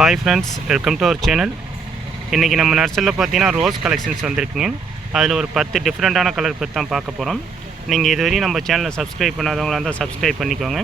Hi friends welcome to our channel இன்றைக்கி நம்ம நர்சரியில் பார்த்தீங்கன்னா ரோஸ் கலெக்ஷன்ஸ் வந்திருக்குங்க. அதில் ஒரு பத்து டிஃப்ரெண்ட்டான கலர் பற்றி தான் பார்க்க போகிறோம் நீங்கள் இதுவரையும் நம்ம சேனலை சப்ஸ்கிரைப் பண்ணாதவங்களா இருந்தால் சப்ஸ்கிரைப் பண்ணிக்கோங்க.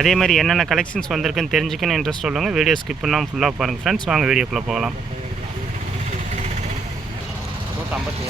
அதே மாதிரி என்னென்ன கலெக்ஷன்ஸ் வந்திருக்குன்னு தெரிஞ்சுக்கணும் இன்ட்ரெஸ்ட் உள்ளவங்க வீடியோ ஸ்கிப் பண்ணாமல் ஃபுல்லாக பாருங்கள் ஃப்ரெண்ட்ஸ் வாங்க வீடியோக்குள்ளே போகலாம்.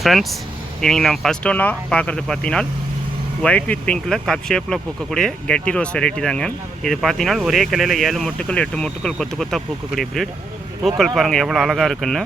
ஃப்ரெண்ட்ஸ் இன்றைக்கி நம்ம ஃபஸ்ட் ஒன்றா பார்க்குறது பார்த்தீங்கன்னா ஒயிட் வித் பிங்க்கில் கப் ஷேப்பில் பூக்கக்கூடிய கெட்டி ரோஸ் வெரைட்டி தாங்க. இது பார்த்தீங்கன்னா ஒரே கிளையில் ஏழு முட்டுக்கள் எட்டு முட்டுக்கள் கொத்து கொத்தாக பூக்கக்கூடிய ப்ரீட் பூக்கள் பாருங்கள் எவ்வளோ அழகாக இருக்குன்னு.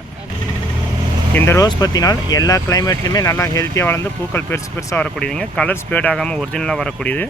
இந்த ரோஸ் பார்த்தீங்கன்னா எல்லா கிளைமேட்லையுமே நல்லா ஹெல்த்தியாக வளர்ந்து பூக்கள் பெருசு பெருசாக வரக்கூடியதுங்க. கலர் ஸ்பேட் ஆகாமல் ஒரிஜினலாக வரக்கூடியது.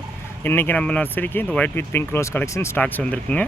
இன்றைக்கி நம்ம நர்சரிக்கு இந்த white with pink rose collection stocks வந்திருக்குங்க.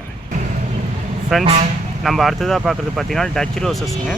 ஃப்ரெண்ட்ஸ் நம்ம அடுத்ததாக பார்க்குறது பார்த்தீங்கன்னா டச் ரோசஸ்ங்க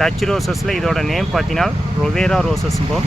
டச் ரோசஸில் இதோட நேம் பார்த்தீங்கன்னா ரொவேரா ரோசஸ்ம்போம்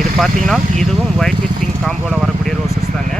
இது பார்த்தீங்கன்னா இதுவும் ஒயிட் வித் பிங்க் காம்போவில் வரக்கூடிய ரோசஸ் தாங்க.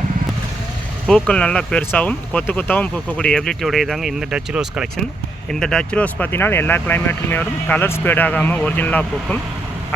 பூக்கள் நல்லா பெருசாகவும் கொத்து கொத்தாகவும் பூக்கக்கூடிய எபிலிட்டி உடையதாங்க இந்த டச் ரோஸ் கலெக்ஷன் இந்த டச் ரோஸ் பார்த்தீங்கன்னா எல்லா கிளைமேட்லையுமே வரும். கலர் ஸ்பேட் ஆகாமல் ஒரிஜினலாக பூக்கும்.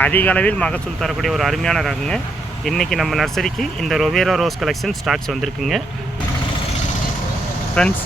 அதிக அளவில் மகசூல் தரக்கூடிய ஒரு அருமையான ரகங்க. இன்றைக்கி நம்ம நர்சரிக்கு இந்த ரொவேரா ரோஸ் கலெக்ஷன் ஸ்டாக்ஸ் வந்திருக்குங்க. ஃப்ரெண்ட்ஸ்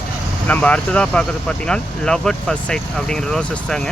நம்ம அடுத்ததாக பார்க்குறது பார்த்தீங்கன்னா லவ் அட் ஃபர்ஸ்ட் சைட் அப்படிங்கிற ரோசஸ் தாங்க.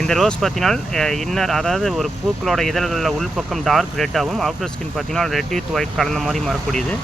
இந்த ரோஸ் பார்த்தீங்கன்னா இன்னர் அதாவது ஒரு பூக்களோட இதழ்களில் உள்பக்கம் டார்க் ரெட்டாகவும் அவுட்டர் ஸ்கின் பார்த்தீங்கன்னா ரெட் வித் ஒயிட் கலந்த மாதிரி வரக்கூடியது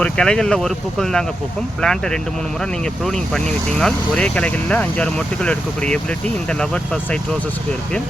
ஒரு கிளைகளில் ஒரு பூக்கள் தாங்க பூக்கும். பிளான்ட்டை ரெண்டு மூணு முறை நீங்கள் ப்ரூனிங் பண்ணி விட்டீங்கன்னா ஒரே கிளைகளில் அஞ்சாறு மொட்டுகள் எடுக்கக்கூடிய எபிலிட்டி இந்த லவ் ஃபர்ஸ்ட் சைட் ரோசஸ்க்கு இருக்குது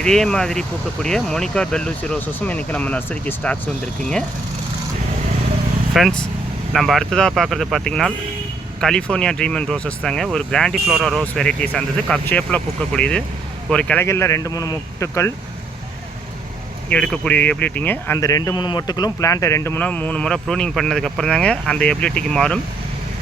இதே மாதிரி பூக்கக்கூடிய மோனிகா பெல்லூசி ரோசஸும் இன்றைக்கி நம்ம நர்சரிக்கு ஸ்டாக்ஸ் வந்திருக்குங்க. ஃப்ரெண்ட்ஸ் நம்ம அடுத்ததாக பார்க்குறது பார்த்திங்கன்னா கலிஃபோர்னியா ட்ரீமன் ரோசஸ் தாங்க. ஒரு கிராண்டி ஃப்ளோரா ரோஸ் வெரைட்டிஸ் இருந்தது கப் ஷேப்பில் பூக்கக்கூடியது. ஒரு கிளைகளில் ரெண்டு மூணு முட்டுக்கள் எடுக்கக்கூடிய எபிலிட்டிங்க. அந்த ரெண்டு மூணு மொட்டுக்களும் பிளான்ட்டை ரெண்டு மூணு மூணு முறை ப்ரூனிங் பண்ணதுக்கப்புறம் தாங்க அந்த எபிலிட்டிக்கு மாறும்.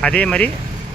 அதே மாதிரி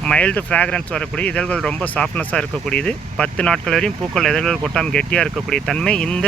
மைல்டு ஃப்ராக்ரன்ஸ் வரக்கூடிய இதழ்கள் ரொம்ப சாஃப்ட்னஸாக இருக்கக்கூடியது. பத்து நாட்கள் வரையும் பூக்கள் இதழ்கள் கொட்டாமல் கெட்டியாக இருக்கக்கூடிய தன்மை இந்த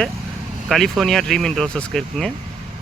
கலிஃபோர்னியா ட்ரீமின் ரோசஸ்க்கு இருக்குங்க.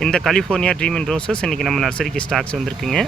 இந்த கலிஃபோர்னியா ட்ரீமின் ரோசஸ் இன்றைக்கி நம்ம நர்சரிக்கு ஸ்டாக்ஸ் வந்திருக்குங்க.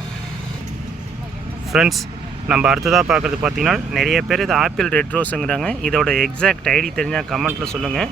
ஃப்ரெண்ட்ஸ் நம்ம அடுத்ததாக பார்க்குறது பார்த்தீங்கன்னா நிறைய பேர் இது ஆப்பிள் ரெட் ரோஸுங்கிறாங்க. இதோட எக்ஸாக்ட் ஐடி தெரிஞ்சால் கமெண்ட்டில் சொல்லுங்கள்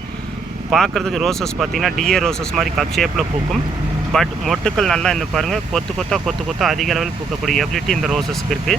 பார்க்குறதுக்கு ரோசஸ் பார்த்தீங்கன்னா டிஏ ரோசஸ் மாதிரி கப் ஷேப்பில் பூக்கும். பட் மொட்டுக்கள் நல்லா இந்த பாருங்கள் கொத்து கொத்தா கொத்து கொத்தா அதிக அளவில் பூக்கக்கூடிய எபிலிட்டி இந்த ரோசஸ்க்கு இருக்குது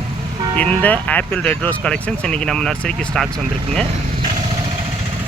இந்த ஆப்பிள் ரெட் ரோஸ் கலெக்ஷன்ஸ் இன்றைக்கி நம்ம நர்சரிக்கு ஸ்டாக்ஸ் வந்திருக்குங்க.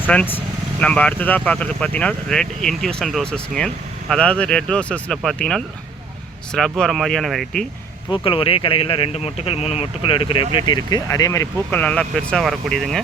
ஃப்ரெண்ட்ஸ் நம்ம அடுத்ததாக பார்க்குறது பார்த்தீங்கன்னா ரெட் இன்டியூசன் ரோசஸ்ங்க அதாவது ரெட் ரோசஸில் பார்த்தீங்கன்னா ஸ்ரப் வர மாதிரியான வெரைட்டி பூக்கள் ஒரே கிளைகளில் ரெண்டு மொட்டுக்கள் மூணு மொட்டுக்கள் எடுக்கிற எபிலிட்டி இருக்குது அதே மாதிரி பூக்கள் நல்லா பெருசாக வரக்கூடியதுங்க.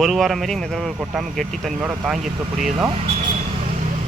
ஒரு வாரம் மாரி மிதழ்கள் கொட்டாமல் கெட்டித்தன்மையோடு தாங்கி இருக்கக்கூடியதும்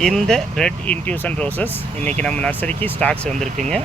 இந்த ரெட் இன்ட்யூசன் ரோசஸ் இன்றைக்கி நம்ம நர்சரிக்கு ஸ்டாக்ஸ் வந்திருக்குங்க.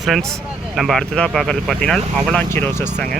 ஃப்ரெண்ட்ஸ் நம்ம அடுத்ததாக பார்க்குறது பார்த்தீங்கன்னா அவலாஞ்சி ரோசஸ் தாங்க.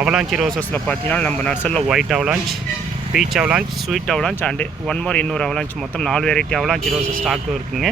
அவலாஞ்சி ரோசஸில் பார்த்தீங்கன்னா நம்ம நர்சரியில் white avalanche peach avalanche sweet avalanche and one more இன்னொரு அவலாஞ்ச் மொத்தம் நாலு வெரைட்டி அவலாஞ்சி ரோசஸ் ஸ்டாக்கும் இருக்குங்க.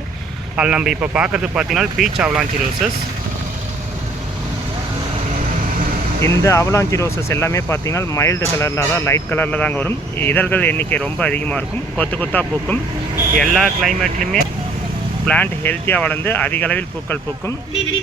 அதில் நம்ம இப்போ பார்க்குறது பார்த்தீங்கன்னா பீச் அவலாஞ்சி ரோசஸ் இந்த அவலாஞ்சி ரோசஸ் எல்லாமே பார்த்தீங்கன்னா மைல்டு கலரில் தான் லைட் கலரில் தாங்க வரும். இதழ்கள் எண்ணிக்கை ரொம்ப அதிகமாக இருக்கும். கொத்து கொத்தாக பூக்கும். எல்லா கிளைமேட்லேயுமே பிளான்ட் ஹெல்த்தியாக வளர்ந்து அதிக அளவில் பூக்கள் பூக்கும்.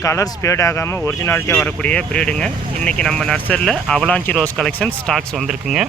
கலர் ஸ்பேட் ஆகாமல் ஒரிஜினாலிட்டியாக வரக்கூடிய ப்ரீடுங்க இன்றைக்கி நம்ம நர்சரியில் அவலாஞ்சி ரோஸ் கலெக்ஷன் ஸ்டாக்ஸ் வந்திருக்குங்க.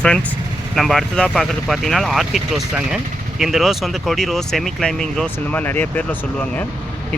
ஃப்ரெண்ட்ஸ் நம்ம அடுத்ததாக பார்க்குறது பார்த்தீங்கன்னா ஆர்கிட் ரோஸ் தாங்க. இந்த ரோஸ் வந்து கொடி ரோஸ் செமி கிளைம்பிங் ரோஸ் இந்த மாதிரி நிறைய பேரில் சொல்லுவாங்க.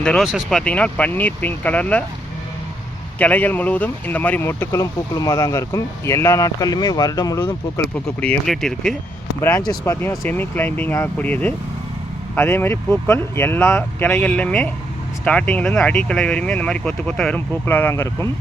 இந்த ரோசஸ் பார்த்தீங்கன்னா பன்னீர் பிங்க் கலரில் கிளைகள் முழுவதும் இந்த மாதிரி மொட்டுக்களும் பூக்களுமாக தாங்க இருக்கும். எல்லா நாட்கள்லையுமே வருடம் முழுவதும் பூக்கள் பூக்கக்கூடிய எபிலிட்டி இருக்குது பிரான்ச்சஸ் பார்த்தீங்கன்னா செமி கிளைம்பிங் ஆகக்கூடியது. அதே மாதிரி பூக்கள் எல்லா கிளைகள்லையுமே ஸ்டார்டிங்லேருந்து அடிக்கிளை வரையுமே இந்த மாதிரி கொத்து கொத்த வெறும் பூக்களாக தாங்க இருக்கும்.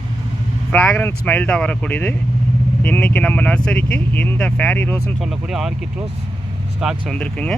ஃப்ராக்ரன்ஸ் மைல்டாக வரக்கூடியது. இன்றைக்கி நம்ம நர்சரிக்கு இந்த ஃபேரி ரோஸ்ன்னு சொல்லக்கூடிய ஆர்கிட் ரோஸ் ஸ்டாக்ஸ் வந்திருக்குங்க.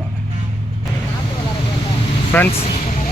ஃப்ரெண்ட்ஸ்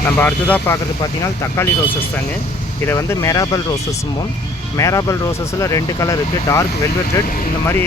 நம்ம அடுத்ததாக பார்க்குறது பார்த்தீங்கன்னா தக்காளி ரோசஸ் தாங்க. இதை வந்து மேராபல் ரோசஸும்போம் மேராபல் ரோசஸில் ரெண்டு கலர் இருக்குது டார்க் வெல்வெட் ரெட் இந்த மாதிரி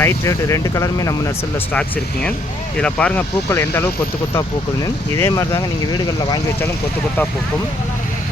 லைட் ரெட் ரெண்டு கலருமே நம்ம நர்சரியில் ஸ்டாக்ஸ் இருக்குங்க. இதில் பாருங்கள் பூக்கள் எந்த அளவுக்கு கொத்து கொத்தாக பூக்குதுன்னு. இதே மாதிரி தாங்க நீங்கள் வீடுகளில் வாங்கி வச்சாலும் கொத்து கொத்தாக பூக்கும்.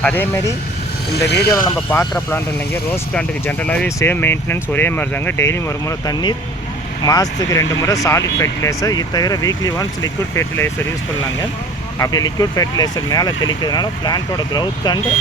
அதேமாரி இந்த வீடியோவில் நம்ம பார்க்குற பிளான்ட் இல்லைங்க ரோஸ் பிளான்ட்டுக்கு ஜென்ரலாகவே சேம் மெயின்டெனன்ஸ் ஒரே மாதிரி தாங்க. டெய்லியும் ஒரு முறை தண்ணீர் மாதத்துக்கு ரெண்டு முறை சாலிட் ஃபெர்டிலைசர் இது தவிர weekly once liquid fertiliser use பண்ணலாங்க. அப்படி லிக்விட் ஃபெர்டிலைசர் மேலே தெளிக்கிறதுனால பிளான்ட்டோட க்ரௌத் அண்டு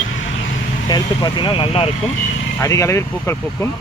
ஹெல்த்து பார்த்திங்கன்னா நல்லாயிருக்கும். அதிக அளவில் பூக்கள் பூக்கும்.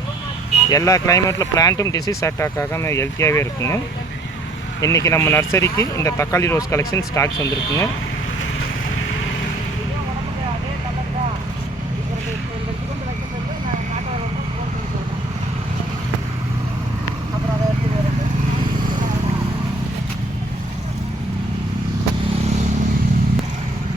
எல்லா கிளைமேட்டில் பிளான்ட்டும் டிசீஸ் அட்டாக் ஆகாமல் ஹெல்த்தியாகவே இருக்குங்க. இன்றைக்கி நம்ம நர்சரிக்கு இந்த தக்காளி ரோஸ் கலெக்ஷன் ஸ்டாக்ஸ் வந்துருக்குங்க.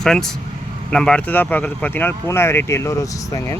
ஃப்ரெண்ட்ஸ் நம்ம அடுத்ததாக பார்க்குறது பார்த்தீங்கன்னா பூனா வெரைட்டி எல்லோ ரோசஸ் தாங்க.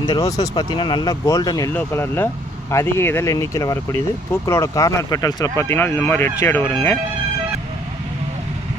இந்த ரோசஸ் பார்த்தீங்கன்னா நல்லா கோல்டன் எல்லோ கலரில் அதிக இதழ் எண்ணிக்கையில் வரக்கூடியது. பூக்களோட கார்னர் பெட்டல்ஸில் பார்த்தீங்கன்னா இந்த மாதிரி ரெட் ஷேடு வருங்க.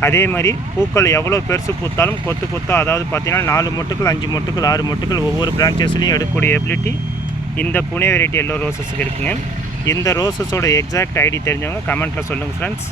அதே மாதிரி பூக்கள் எவ்வளோ பெருசு பூத்தாலும் கொத்து கொத்தா அதாவது பார்த்தீங்கன்னா நாலு மொட்டுக்கள் அஞ்சு மொட்டுக்கள் ஆறு மொட்டுக்கள் ஒவ்வொரு பிரான்ச்சஸ்லையும் எடுக்கக்கூடிய எபிலிட்டி இந்த புனே வெரைட்டி எல்லோ ரோசஸுக்கு இருக்குங்க. இந்த ரோசஸோட எக்ஸாக்ட் ஐடி தெரிஞ்சவங்க கமெண்ட்டில் சொல்லுங்கள் ஃப்ரெண்ட்ஸ்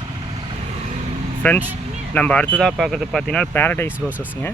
ஃப்ரெண்ட்ஸ் நம்ம அடுத்ததாக பார்க்குறது பார்த்திங்கன்னா பேரடைஸ் ரோசஸுங்க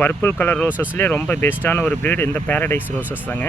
பர்பிள் கலர் ரோசஸ்லேயே ரொம்ப பெஸ்ட்டான ஒரு ப்ரீடு இந்த பேரடைஸ் ரோசஸ் தாங்க.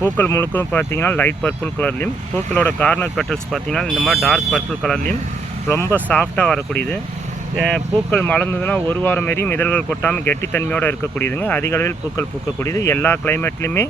பூக்கள் முழுக்கவும் பார்த்தீங்கன்னா லைட் பர்பிள் கலர்லேயும் பூக்களோட கார்னர் பெட்டல்ஸ் பார்த்தீங்கன்னா இந்த மாதிரி டார்க் பர்பிள் கலர்லேயும் ரொம்ப சாஃப்டாக வரக்கூடியது. பூக்கள் மலர்ந்ததுன்னா ஒரு வாரம் மாரியும் இதழ்கள் கொட்டாமல் கெட்டித்தன்மையோடு இருக்கக்கூடியதுங்க. அதிக அளவில் பூக்கள் பூக்கக்கூடியது. எல்லா கிளைமேட்லேயுமே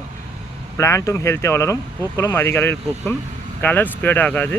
பிளான்ட்டும் ஹெல்த்தியாக வளரும். பூக்களும் அதிக அளவில் பூக்கும். கலர் ஸ்பேட் ஆகாது.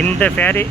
இந்த ஃபேரி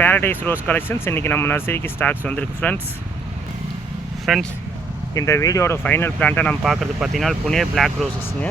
பேரடைஸ் ரோஸ் கலெக்ஷன்ஸ் இன்றைக்கி நம்ம நர்சரிக்கு ஸ்டாக்ஸ் வந்திருக்கு ஃப்ரெண்ட்ஸ் ஃப்ரெண்ட்ஸ் இந்த வீடியோட ஃபைனல் பிளான்ட்டை நம்ம பார்க்குறது பார்த்தீங்கன்னா புனே பிளாக் ரோஸஸ்ங்க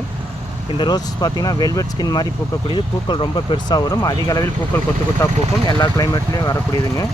இந்த ரோஸஸ் பார்த்தீங்கன்னா வெல்வெட் ஸ்கின் மாதிரி பூக்கக்கூடியது. பூக்கள் ரொம்ப பெருசாக வரும். அதிக அளவில் பூக்கள் கொத்து கொத்தாக பூக்கும். எல்லா கிளைமேட்லேயும் வரக்கூடியதுங்க.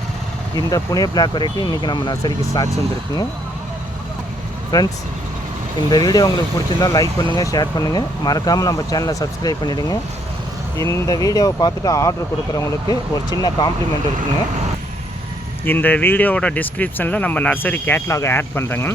இந்த புனே பிளாக் வெரைட்டி இன்றைக்கி நம்ம நர்சரிக்கு ஸ்டாக்ஸ் வந்துருக்குங்க. ஃப்ரெண்ட்ஸ் இந்த வீடியோ உங்களுக்கு பிடிச்சிருந்தால் லைக் பண்ணுங்கள் ஷேர் பண்ணுங்கள் மறக்காமல் நம்ம சேனலை சப்ஸ்கிரைப் பண்ணிவிடுங்க இந்த வீடியோவை பார்த்துட்டு ஆர்டர் கொடுக்குறவங்களுக்கு ஒரு சின்ன காம்ப்ளிமெண்ட் இருக்குங்க. இந்த வீடியோவோட டிஸ்கிரிப்ஷனில் நம்ம நர்சரி கேட்லாக் ஆட் பண்ணுறேங்க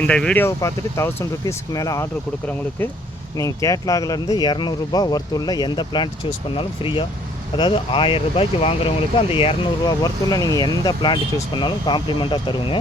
இந்த வீடியோவை பார்த்துட்டு தௌசண்ட் ருபீஸ்க்கு மேலே ஆர்டர் கொடுக்குறவங்களுக்கு நீங்கள் கேட்லாக்லேருந்து இரநூறுபா ஒர்த்துள்ள எந்த பிளான்ட் சூஸ் பண்ணாலும் ஃப்ரீயாக அதாவது ஆயிரம் ரூபாய்க்கு வாங்குறவங்களுக்கு அந்த இரநூறுவா ஒர்த்துள்ள நீங்கள் எந்த பிளான்ட் சூஸ் பண்ணாலும் காம்ப்ளிமெண்ட்டாக தருவோங்க.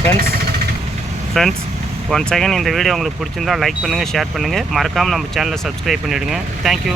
ஃப்ரெண்ட்ஸ் ஃப்ரெண்ட்ஸ் ஒன் செகண்ட் இந்த வீடியோ உங்களுக்கு பிடிச்சிருந்தா லைக் பண்ணுங்கள் ஷேர் பண்ணுங்கள் மறக்காமல் நம்ம சேனலை சப்ஸ்கிரைப் பண்ணிவிடுங்க தேங்க்யூ